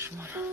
什么？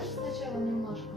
Сопротивляться сначала немножко.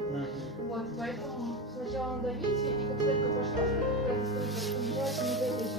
Вот, поэтому сначала надавите, и как только пошла какая-то желательно давите.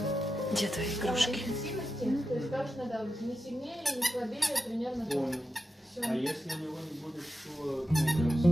Где твои игрушки? Интенсивности, то есть также надавливайте. Не сильнее, не слабее, примерно так. Все. А если у него не будет ну, прям то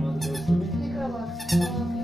надо Микроватт.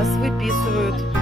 Нас выписывают.